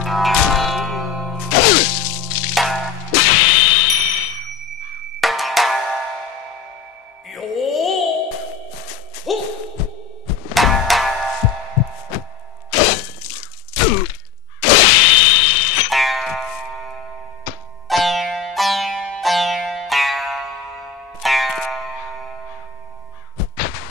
Bye.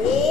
Whoa.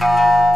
Bye.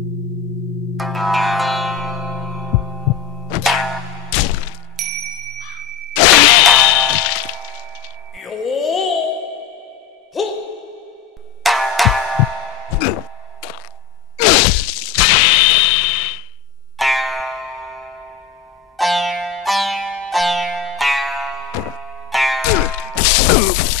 Ugh!